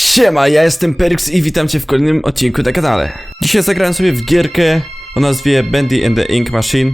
Siema, ja jestem Perks i witam cię w kolejnym odcinku na kanale. Dzisiaj zagrałem sobie w gierkę o nazwie Bendy and the Ink Machine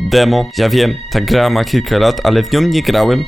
Demo. Ja wiem, ta gra ma kilka lat, ale w nią nie grałem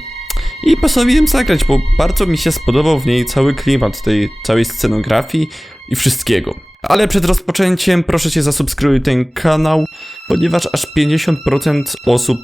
i postanowiłem zagrać, bo bardzo mi się spodobał w niej cały klimat tej całej scenografii i wszystkiego. Ale przed rozpoczęciem proszę cię zasubskrybuj ten kanał, ponieważ aż 50% osób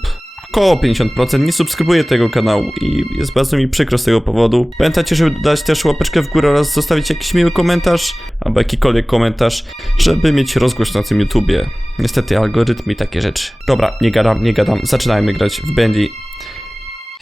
Około 50% nie subskrybuje tego kanału i jest bardzo mi przykro z tego powodu. Pamiętajcie, żeby dać też łapeczkę w górę oraz zostawić jakiś miły komentarz, albo jakikolwiek komentarz, żeby mieć rozgłoś na tym YouTubie. Niestety algorytmy i takie rzeczy. Dobra, nie gadam, nie gadam, zaczynajmy grać w Bendy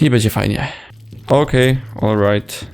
i będzie fajnie. Okej, okay, alright.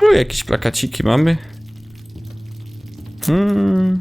Tu jakieś plakaciki mamy. Hmm.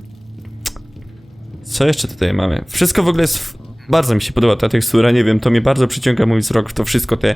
Co jeszcze tutaj mamy? Wszystko w ogóle jest. W... Bardzo mi się podoba ta tekstura, nie wiem, to mnie bardzo przyciąga mój wzrok to wszystko, te,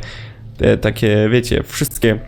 te takie, wiecie, wszystkie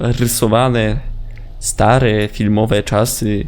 rysowane, stare, filmowe czasy.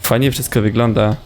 Fajnie wszystko wygląda.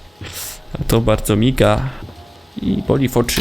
To bardzo miga i boli w oczy.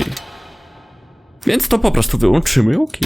Więc to po prostu wyłączymy, ok.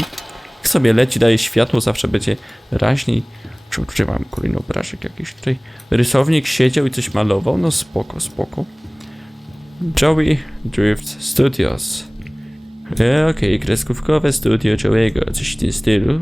Jak sobie leci, daje światło, zawsze będzie raźniej. Czy mam kolejny obrazek jakiś tutaj? Rysownik siedział i coś malował, no spoko, spoko. Joey Drift Studios. E, Okej, okay, kreskówkowe studio Joey'ego, coś w tym stylu.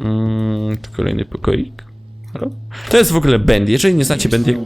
Mm, to kolejny pokoik. Halo? To jest w ogóle Bendy, jeżeli nie znacie Bendy...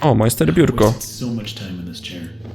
O, moje stare biurko.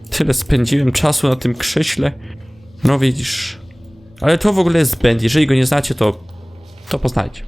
Tyle spędziłem czasu na tym krześle. No widzisz. Ale to w ogóle jest Bendy, jeżeli go nie znacie, to... To poznajcie.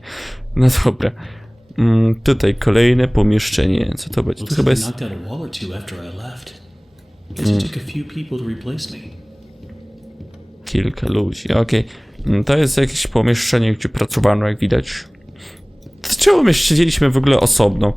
no dobra. Mm, tutaj kolejne pomieszczenie. Co to będzie? To chyba jest... me. Kilka ludzi, okej. Mm, To jest jakieś pomieszczenie, gdzie pracowano, jak widać. To Czemu my siedzieliśmy w ogóle osobno?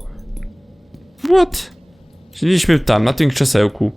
What? Siedzieliśmy tam, na tym krzesełku.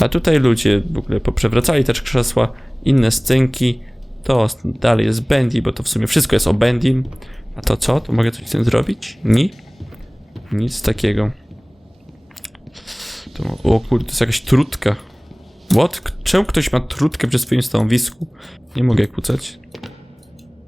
A tutaj ludzie w ogóle poprzewracali też krzesła, inne scenki. To dalej jest Bendy, bo to w sumie wszystko jest o Bendym. A to co? To mogę coś z tym zrobić? Ni? Nic takiego. To, o kurde, to jest jakaś trutka. What? Czemu ktoś ma trutkę przy swoim stanowisku? Nie mogę kłócać.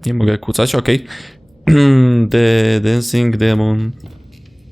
Nie mogę kłócać, okej. The Dancing Demon.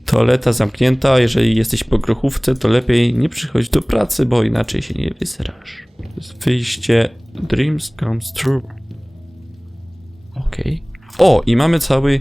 Toaleta zamknięta. Jeżeli jesteś po grochówce, to lepiej nie przychodź do pracy, bo inaczej się nie wysrasz. To jest wyjście Dreams Comes True. Okej. O, i mamy cały,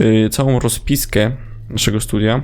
y, całą rozpiskę naszego studia.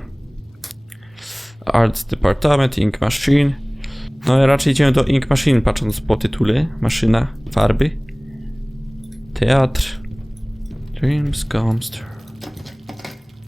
Art Department, Ink Machine. No raczej idziemy do Ink Machine, patrząc po tytule. Maszyna, farby. Teatr. Dreams comes.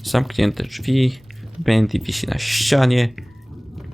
Zamknięte drzwi. Bendy wisi na ścianie.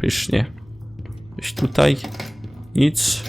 Pysznie. Coś tutaj. Nic.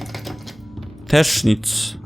Też nic.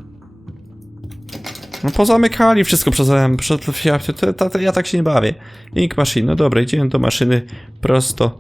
No pozamykali wszystko przez... przez ja, to, to, ja tak się nie bawię. Ink Machine, no dobra, idziemy do maszyny prosto.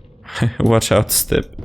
Watch out step.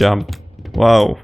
Jump. Wow.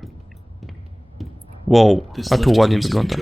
Wow, a tu ładnie wygląda.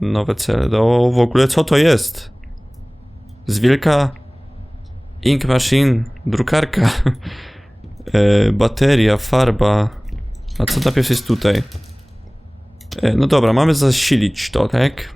Nowe cele. No w ogóle co to jest? Z wielka Ink Machine, drukarka, e, bateria, farba. A co najpierw jest tutaj? E, no dobra, mamy zasilić to, tak?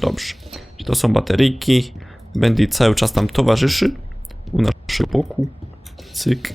Dobrze. To są bateryjki. Bendy cały czas nam towarzyszy. U naszego boku. Cyk.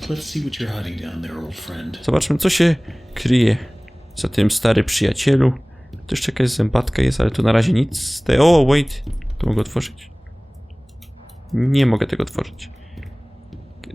Zobaczmy, co się kryje za tym stary przyjacielu. Tu jeszcze jakaś zębatka jest, ale tu na razie nic. z te- O, wait. Tu mogę otworzyć. Nie mogę tego otworzyć.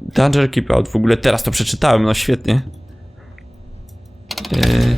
Danger Keep Out. W ogóle teraz to przeczytałem, no świetnie. Eee...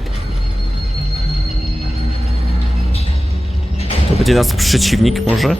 To będzie nas przeciwnik może?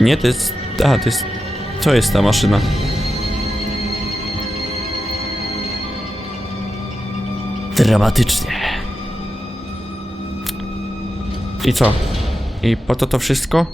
Nie, to jest... A, to jest... To jest ta maszyna. Dramatycznie. I co? I po to to wszystko?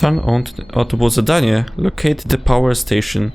Turn on... O, to było zadanie. Locate the power station.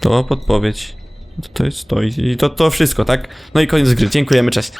To podpowiedź. To, to jest to i to, to wszystko, tak? No i koniec gry. Dziękujemy, cześć.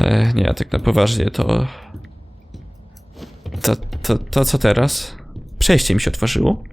E, nie, tak na poważnie to... To, to, to co teraz? Przejście mi się otworzyło.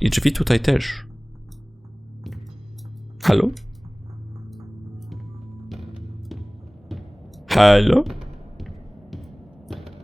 I drzwi tutaj też. Halo? Halo?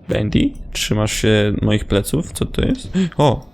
Bendy, trzymasz się moich pleców? Co to jest? O,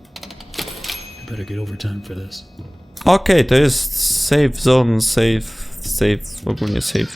okej, to jest safe zone, safe, safe, ogólnie safe.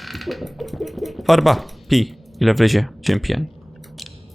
Farba, pi, ile wlezie, cię pijany.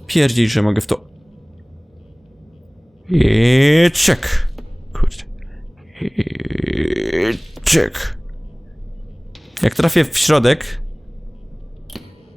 Pierdziej, że mogę w to. I check. Kurde. I check. Jak trafię w środek,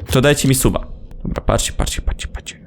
to dajcie mi suba. Dobra, patrzcie, patrzcie, patrzcie, patrzcie.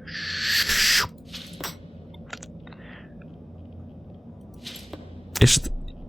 Jeszcze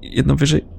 jedno wyżej.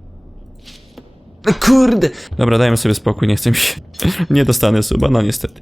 Kurde! Dobra, dajmy sobie spokój, nie chcę mi się. Nie dostanę suba, no niestety.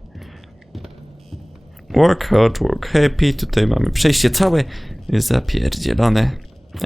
Work hard, work happy. Tutaj mamy przejście całe zapierdzielone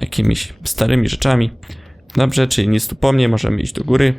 jakimiś starymi rzeczami. Dobrze, czyli nic tu po mnie, możemy iść do góry.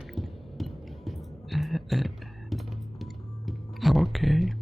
Okej.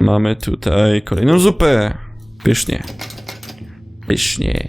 Mamy tutaj kolejną zupę. Pysznie. Pysznie.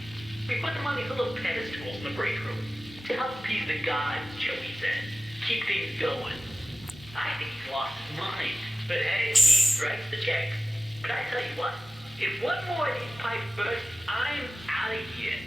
We put on these little pedestals in the break room to help appease the gods, Joey says. Keep things going. I think he's lost his mind. But hey, he writes the. But I tell you what, if one more of these pipes burst, I'm out of here.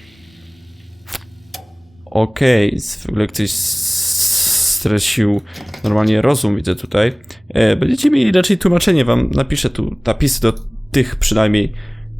Okej, w ogóle ktoś s- stracił normalnie rozum, widzę tutaj. E, będziecie mieli raczej tłumaczenie, wam napiszę tu napisy do tych przynajmniej,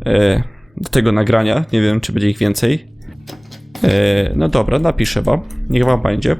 e, do tego nagrania. Nie wiem, czy będzie ich więcej. E, no dobra, napiszę wam. Niech wam będzie.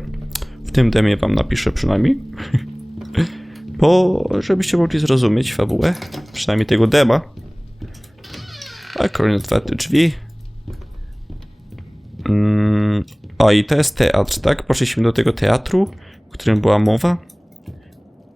W tym demie wam napiszę przynajmniej. Bo, żebyście mogli zrozumieć fabułę. Przynajmniej tego dema. A kolejne otwarte drzwi. Mm, o, i to jest teatr, tak? Poszliśmy do tego teatru, w którym była mowa.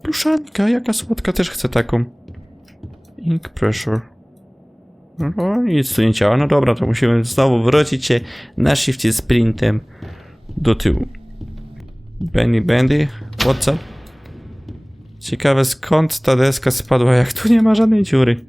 Pluszanka, jaka słodka, też chcę taką. Ink pressure. No, nic tu nie działa. No dobra, to musimy znowu wrócić się na shifcie sprintem do tyłu. Benny Bendy, what's up? Ciekawe skąd ta deska spadła, jak tu nie ma żadnej dziury.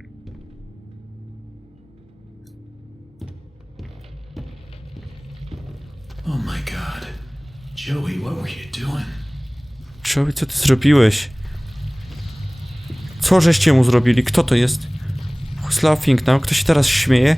Oh my god. Joey, what were you doing? Joey, co ty zrobiłeś? Co żeście mu zrobili? Kto to jest? Who's laughing now? Kto się teraz śmieje?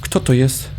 Kto to jest?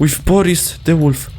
With Boris, the Wolf.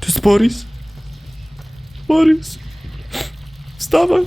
To jest Boris? Boris. Wstawaj.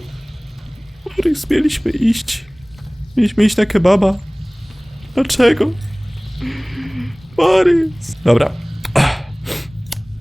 Boris, mieliśmy iść. Mieliśmy iść na kebaba. Dlaczego? Boris. Dobra.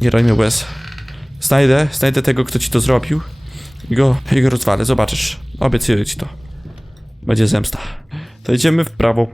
Nie rojmy łez. Znajdę, znajdę tego, kto ci to zrobił. I go, i go rozwalę, zobaczysz. Obiecuję ci to. Będzie zemsta. To idziemy w prawo.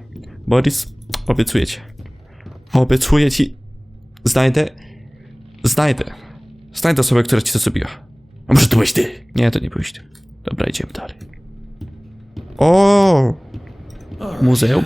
Boris, obiecuję ci. Obiecuję ci. Znajdę. Znajdę. Znajdę osobę, która ci to zrobiła. A może to byłeś ty? Nie, to nie byłeś ty. Dobra, idziemy dalej. O! Muzeum?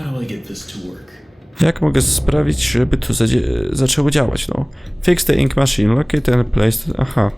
Jak mogę sprawić, żeby to zaczęło działać, no? Fix the ink machine, locate and place... Aha.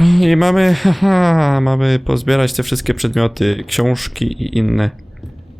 I mamy... Haha, mamy pozbierać te wszystkie przedmioty, książki i inne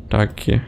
takie.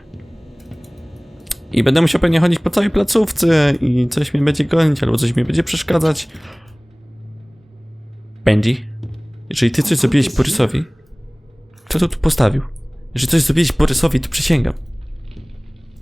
I będę musiał pewnie chodzić po całej placówce i coś mi będzie gonić, albo coś mi będzie przeszkadzać. Benji? Jeżeli ty coś zrobiłeś Borysowi, kto to tu postawił? Jeżeli coś zrobiłeś Borysowi, to przysięgam.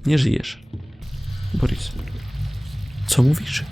Nie żyjesz. Boris. Co mówisz?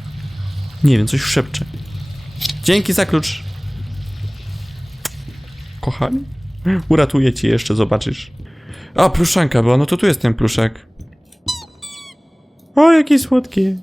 Nie wiem, coś szepcze. Dzięki za klucz. Kochani? Uratuję cię jeszcze, zobaczysz. A, pluszanka była, no to tu jest ten pluszak. O, jaki słodki.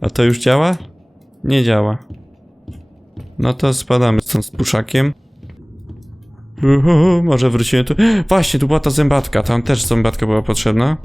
A to już działa? Nie działa. No to spadamy stąd z pluszakiem. Uhu, może wrócimy tu. Właśnie, tu była ta zębatka. Tam też zębatka była potrzebna.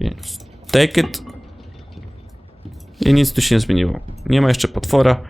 Więc take it. I nic tu się nie zmieniło. Nie ma jeszcze potwora.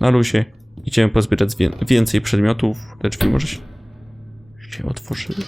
Na luzie. Idziemy pozbierać więcej przedmiotów. Te drzwi może się... się otworzyły.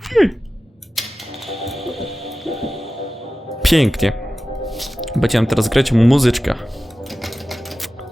Hmm. Pięknie. Będziemy teraz grać muzyczka.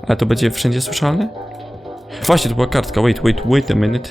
Ale to będzie wszędzie słyszalne? Właśnie, to była kartka. Wait, wait, wait a minute.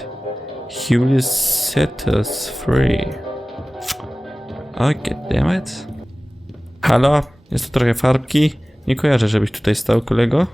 He will set us free. Okay, damn it. Halo, jest tu trochę farbki. Nie kojarzę, żebyś tutaj stał, kolego.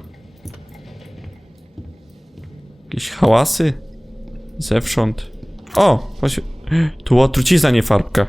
Jakieś hałasy? Zewsząd. O, właśnie. Tu trucizna, nie farbka.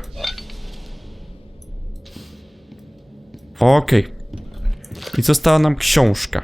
Okej. I została nam książka.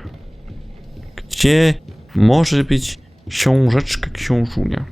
Gdzie może być książeczka książunia?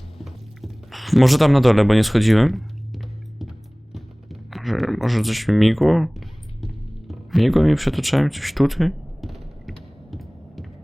Może tam na dole, bo nie schodziłem. Może, może coś mi migło? Migło mi przetoczałem coś tutaj?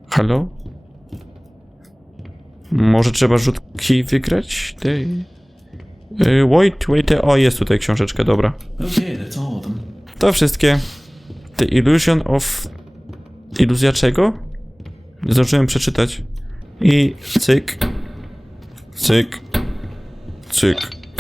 Halo? Może trzeba rzutki wygrać? Ty. Y, Wait, wait, o jest tutaj książeczka, dobra. Okay, that's all of them. To wszystkie. The Illusion of... Iluzja czego? Zdążyłem przeczytać. I cyk. Cyk. Cyk.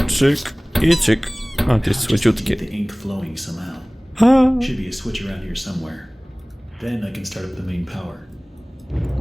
Cyk. I cyk. A, to jest słodziutkie.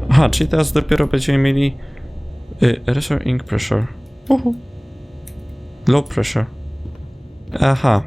Aha, czyli teraz dopiero będziemy mieli... Y, Ink Pressure. Uhu. Low Pressure. Aha.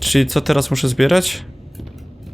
Czyli co teraz muszę zbierać?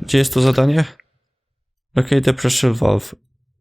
Gdzie jest to zadanie? Locate the pressure valve.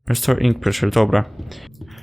Restore ink pressure, dobra.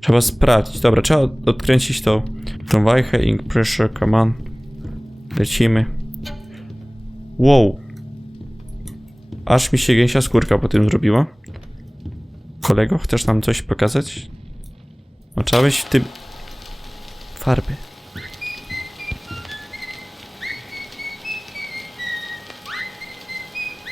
Trzeba sprawdzić, dobra, trzeba odkręcić to. Tą wajchę, ink pressure, come on. Lecimy. Wow. Aż mi się gęsia skórka po tym zrobiła. Kolego, chcesz nam coś pokazać? No trzeba być w tym... Farby.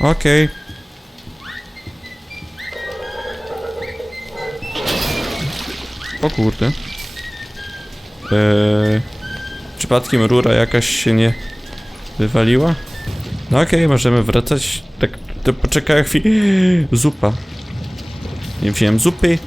Okej. O kurde. Eee, przypadkiem rura jakaś się nie wywaliła? No okej, możemy wracać. Tak, to poczekaj chwilę. Zupa. Nie wziąłem zupy.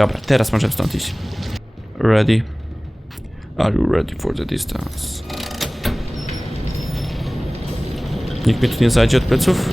Dobra, teraz możemy stąd iść. Ready. Are you ready for the distance? Nikt mnie tu nie zajdzie od pleców?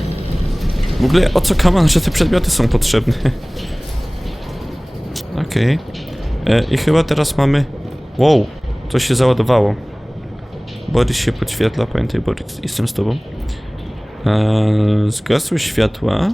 W ogóle o co kaman, że te przedmioty są potrzebne? Okej. E, I chyba teraz mamy... Wow, coś się załadowało. Borys się podświetla, pamiętaj Borys, jestem z tobą. Eee, zgasły światła.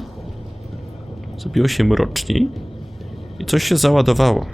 Zrobiło się mroczniej. I coś się załadowało.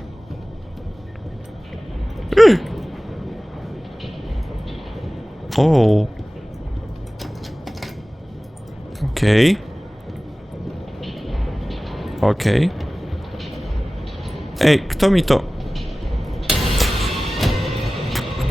O. Okej. Okej. Ej, kto mi to...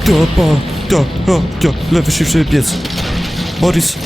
Dopa, da, da, da, lewy szybszy pies. Borys,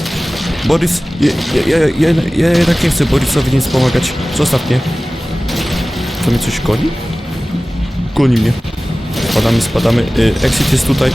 Borys, ja, ja, ja, ja, ja jednak nie chcę Borisowi nic pomagać. Zostaw mnie. To mnie coś goni? Goni mnie. Spadamy, spadamy. Y, exit jest tutaj.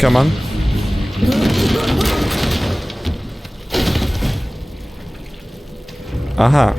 Come on. Aha.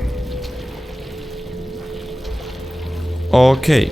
Okej.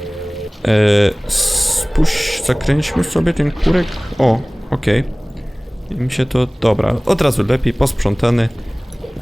Okay. Spuść, zakręćmy sobie ten kurek. O, okej. I Mi się to... Dobra, od razu lepiej, posprzątany.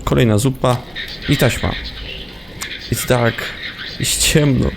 Kolejna zupa i taśma. It's dark. Jest ciemno.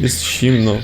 Jest zimno.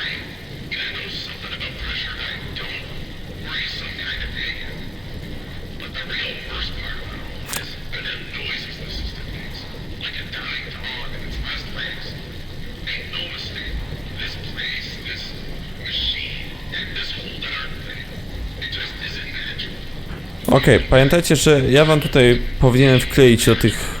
Okej, pamiętajcie, że ja wam tutaj powinienem wkleić do tych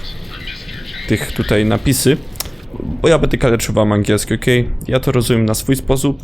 tych tutaj napisy, bo ja będę kaleczył wam angielski, okej? Ja to rozumiem na swój sposób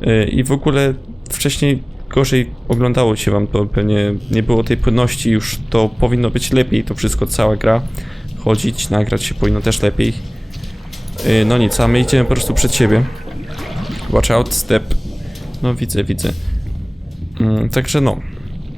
yy, i w ogóle wcześniej gorzej oglądało się wam to, pewnie nie było tej płynności, już to powinno być lepiej, to wszystko, cała gra, chodzić, nagrać się powinno też lepiej. Yy, no nic, a my idziemy po prostu przed siebie. Watch out, step. No widzę, widzę. Mm, także no,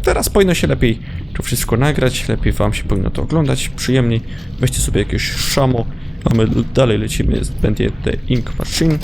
teraz powinno się lepiej to wszystko nagrać, lepiej wam się powinno to oglądać, przyjemniej. Weźcie sobie jakieś szamo, a my dalej lecimy, będzie The Ink Machine.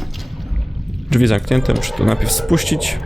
Drzwi zamknięte, muszę to najpierw spuścić.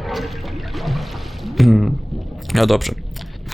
No dobrze.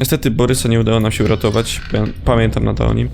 Niestety Borysa nie udało nam się uratować, pamię- pamiętam nadal o nim.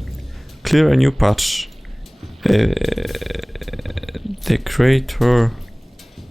Clear a new patch. Eee, the creator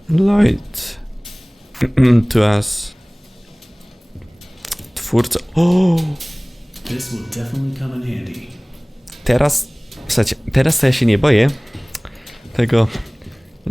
light to us. Twórca. O! Teraz, słuchajcie, teraz to ja się nie boję tego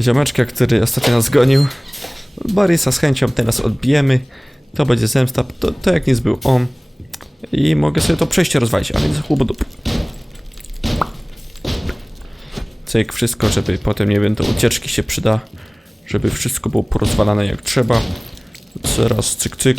ziomeczka, który ostatnio nas gonił. Borysa z chęcią teraz odbijemy. To będzie zemsta, to, to jak nic był on. I mogę sobie to przejście rozwalić, a więc chłobodup. Cyk, wszystko, żeby potem, nie wiem, do ucieczki się przyda. Żeby wszystko było porozwalane jak trzeba. Zaraz, cyk, cyk.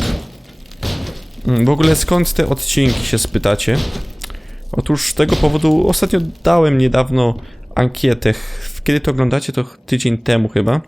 Mm, W ogóle skąd te odcinki się spytacie? Otóż z tego powodu ostatnio dałem niedawno ankietę. Kiedy to oglądacie, to tydzień temu chyba.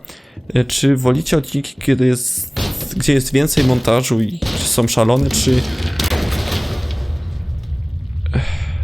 E, Czy wolicie odcinki, kiedy jest, gdzie jest więcej montażu i czy są szalone, czy.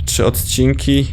Czy odcinki,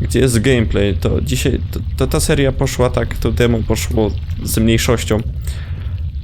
gdzie jest gameplay? To dzisiaj. To, to ta seria poszła tak, to demo poszło z mniejszością.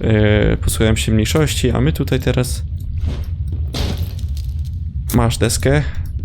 E, posłuchałem się mniejszości, a my tutaj teraz. Masz deskę.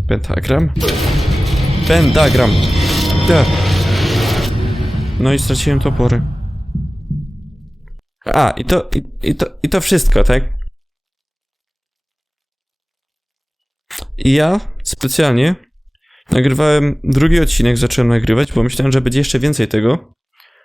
Pentagram. Pentagram. Da. No i straciłem topory. A, i to, i, i to, i to wszystko, tak? I ja specjalnie nagrywałem drugi odcinek, zacząłem nagrywać, bo myślałem, że będzie jeszcze więcej tego.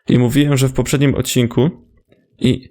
I mówiłem, że w poprzednim odcinku i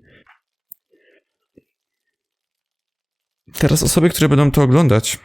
teraz osoby, które będą to oglądać,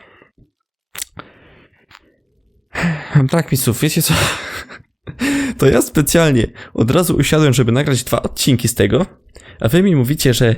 tak, misów, wiecie co? To ja specjalnie od razu usiadłem, żeby nagrać dwa odcinki z tego, a wy mi mówicie, że.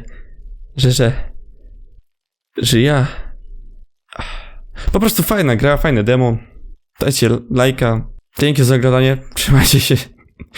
że, że. że ja. Po prostu fajna gra, fajne demo. Dajcie lajka. Dzięki za oglądanie. Trzymajcie się.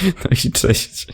No i cześć.